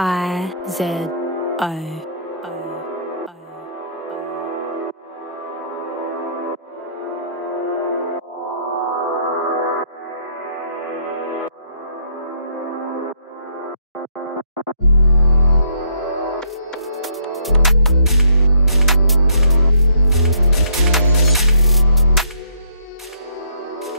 I Z O.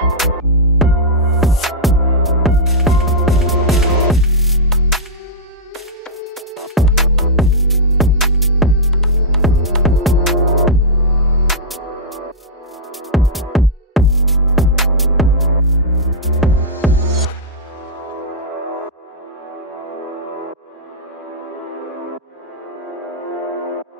You.